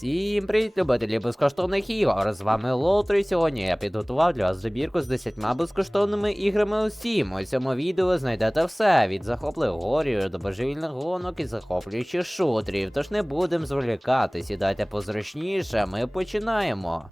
Всім привіт, любителі безкоштовних ігор. З вами Лотро, і сьогодні я підготував для вас добірку з 10 безкоштовними іграми у Steam. У цьому відео знайдете все від захопливих горів до божевільних гонок і захоплюючих шутерів. Тож не будемо зволікати, сідайте позручніше, ми починаємо.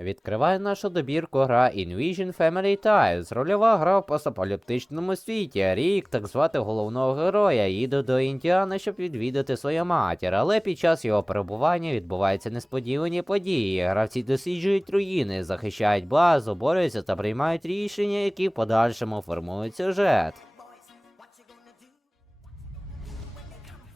Відкриває нашу добірку гра Invision Family Ties. Рольова гра в постапокаліптичному світі. Рік, так звати головного героя, їде до Індіани, щоб відвідати свою матір, але під час його перебування відбуваються несподівані події. Гравці досліджують руїни, захищають базу, борються та приймають рішення, які в подальшому формують сюжет.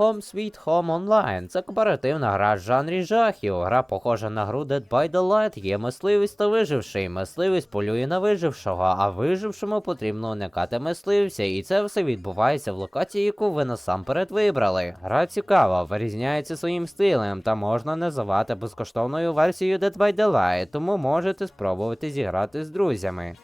Home Sweet Home Online це кооперативна гра з жанрі жахів. Гра похожа на гру Dead by Daylight, є мисливець та виживший. Мисливець полює на вижившого, а вижившому потрібно уникати мисливця, і це все відбувається в локації, яку ви насамперед вибрали. Гра цікава, вирізняється своїм стилем та можна називати безкоштовною версією Dead by Daylight, тому можете спробувати зіграти з друзями.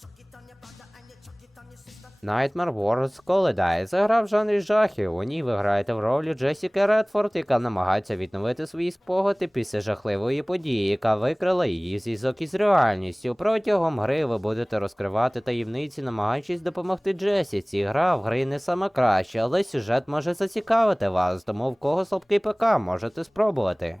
Nightmare Wars Collider – це жанрі жахів. У ній ви граєте в ролі Джесіки Редфорд, яка намагається відновити свої спогади після жахливої події, яка викрила її зв'язок із реальністю. Протягом гри ви будете розкривати таємниці, намагаючись допомогти Джесіці. Гра в гри не саме краща, але сюжет може зацікавити вас, тому в кого слабкий ПК можете спробувати.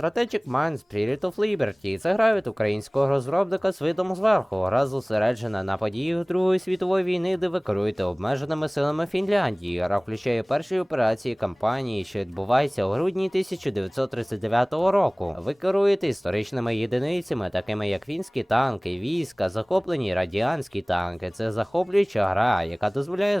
Strategic Mind Spirit of Liberty це гра від українського розробника з видом зверху. Гра зосереджена на подіях Другої світової війни, де ви керуєте обмеженими силами Фінляндії. Гра включає перші операції кампанії, що відбувається у грудні 1939 року. Ви керуєте історичними єдиницями, такими як фінські танки, війська, захоплені радіанські танки. Це захоплююча гра, яка дозволяє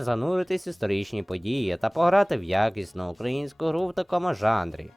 зануритись історичні події та пограти в якісну українську гру в такому жанрі.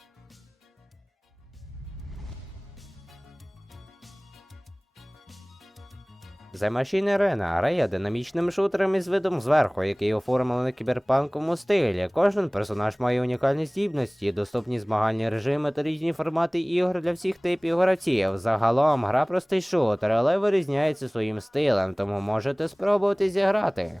The Machine Arena є динамічним шутером із видом зверху, який оформлений кіберпанковому стилі. Кожен персонаж має унікальні здібності, доступні змагальні режими та різні формати ігор для всіх типів гравців. Загалом гра простий шутер, але вирізняється своїм стилем, тому можете спробувати зіграти.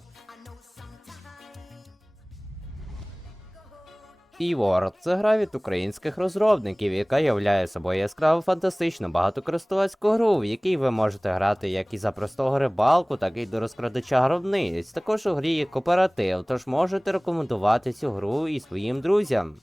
P-World – це гра від українських розробників, яка являє собою яскраву фантастичну багатокористувацьку гру, в якій ви можете грати як і за простого рибалку, так і до розкрадача гробниць. Також у грі є кооператив, тож можете рекомендувати цю гру і своїм друзям.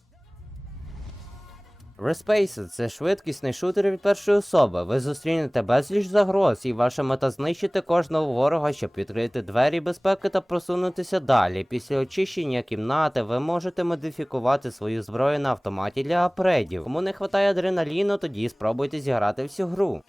Respace – це швидкісний шутер від першої особи. Ви зустрінете безліч загроз, і ваша мета знищити кожного ворога, щоб відкрити двері безпеки та просунутися далі. Після очищення кімнати ви можете модифікувати свою зброю на автоматі для апредів. Кому не вистачає адреналіну, тоді спробуйте зіграти всю гру.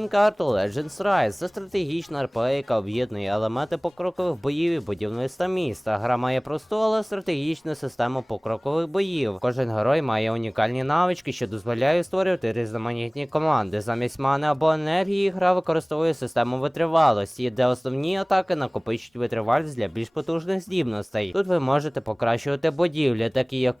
Arthur Legends Rise це стратегічна РП, яка об'єднує елементи покрокових боїв і будівництва міста. Гра має просту, але стратегічну систему покрокових боїв. Кожен герой має унікальні навички, що дозволяють створювати різноманітні команди. Замість мани або енергії гра використовує систему витривалості, де основні атаки накопичують витривалість для більш потужних здібностей. Тут ви можете покращувати будівлі, такі як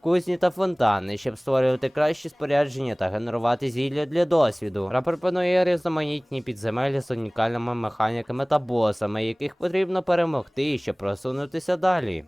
кузні та фонтани, щоб створювати кращі спорядження та генерувати зілля для досвіду. Гра пропонує різноманітні підземелля з унікальними механіками та босами, яких потрібно перемогти, щоб просунутися далі.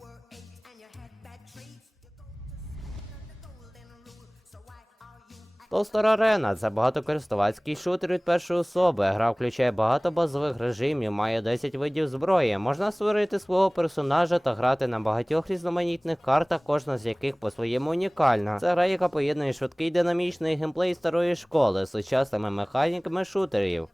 Толстер Арена це багатокористувацький шутер від першої особи. Гра включає багато базових режимів, має 10 видів зброї. Можна створити свого персонажа та грати на багатьох різноманітних картах, кожна з яких по-своєму унікальна. Це гра, яка поєднує швидкий динамічний геймплей старої школи з сучасними механіками шутерів.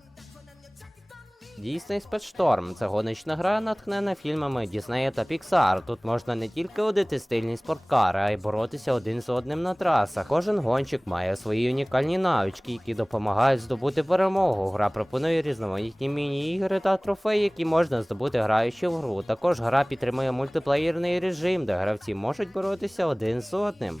Дійсний спецшторм це гоночна гра, натхнена фільмами Діснея та Піксар. Тут можна не тільки водити стильні спорткари, а й боротися один з одним на трасах. Кожен гонщик має свої унікальні навички, які допомагають здобути перемогу. Гра пропонує різноманітні міні-ігри та трофеї, які можна здобути граючи в гру. Також гра підтримує мультиплеєрний режим, де гравці можуть боротися один з одним.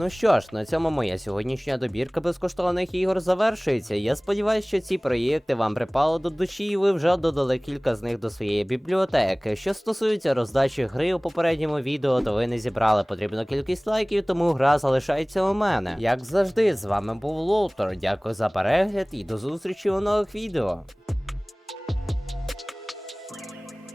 Ну що ж, на цьому моя сьогоднішня добірка безкоштовних ігор завершується. Я сподіваюся, що ці проєкти вам припали до душі, і ви вже додали кілька з них до своєї бібліотеки. Що стосується роздачі гри у попередньому відео, то ви не зібрали потрібну кількість лайків, тому гра залишається у мене. Як завжди, з вами був Лоутер. Дякую за перегляд і до зустрічі у нових відео.